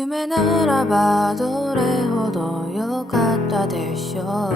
夢ならばどれほど良かったでしょう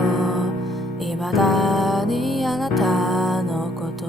未だにあなたのことを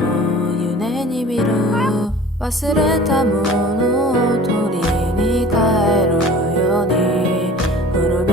夢に見る忘れたものを取りに帰るように古び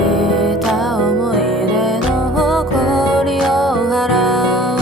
た思い出の誇りを払う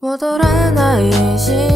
戻らない幸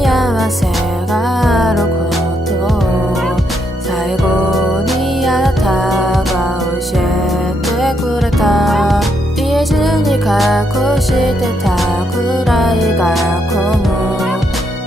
隠してたくらいがこむ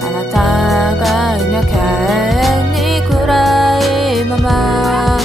あなたがいなきゃに暗いまま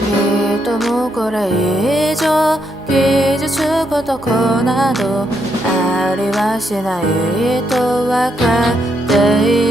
きっともこれ以上傷つくとこなどありはしないとわかって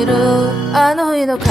いる。あの日の悲し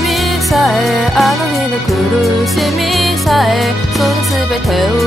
みさえあの日の苦しみさえその全てを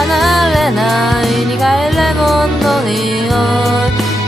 離れない苦いレモンの匂い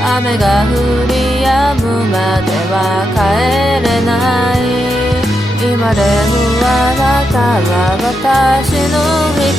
雨が降り止むまでは帰れない。今でもあなたは私の光。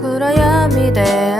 暗闇であなたの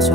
そ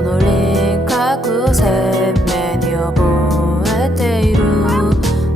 の輪郭鮮明に覚えている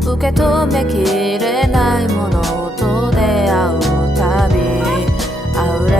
受け止めきれないものと出会うたび溢れ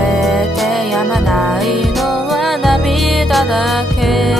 てやまないのは涙だけ。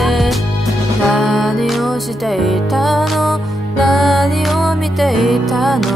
何をしていたの？何を見ていたの？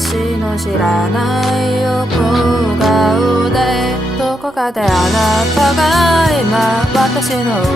私の知らない横顔でどこかであなたが今私の同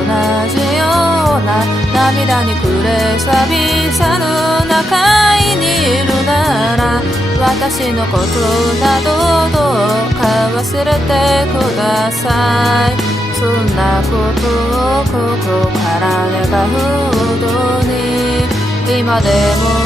じような涙に暮れ寂しさの中にいるなら私のことなどどうか忘れてください。そんなことを心から願うほどに今でも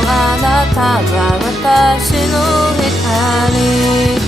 あなたは私の光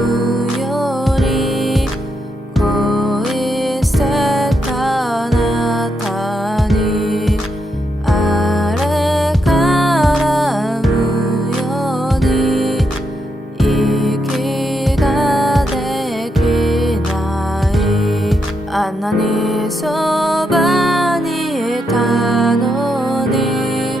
あんなにそばにいたのに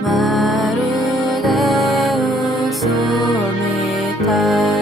まるで嘘みた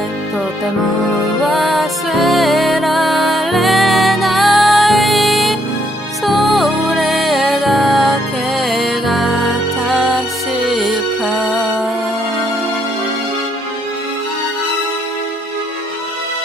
い。とても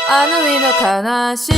あの日の悲しみ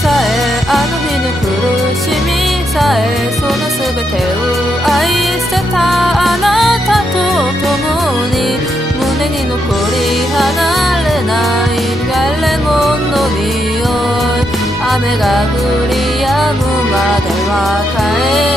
さえあの日の苦しみさえその全てを愛してたあなたと共に胸に残り離れない苦いレモンの匂い雨が降り止むまでは帰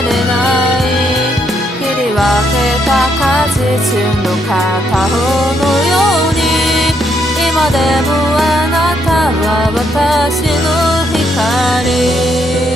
れない切り分けた果実の片方のように今でも私の光。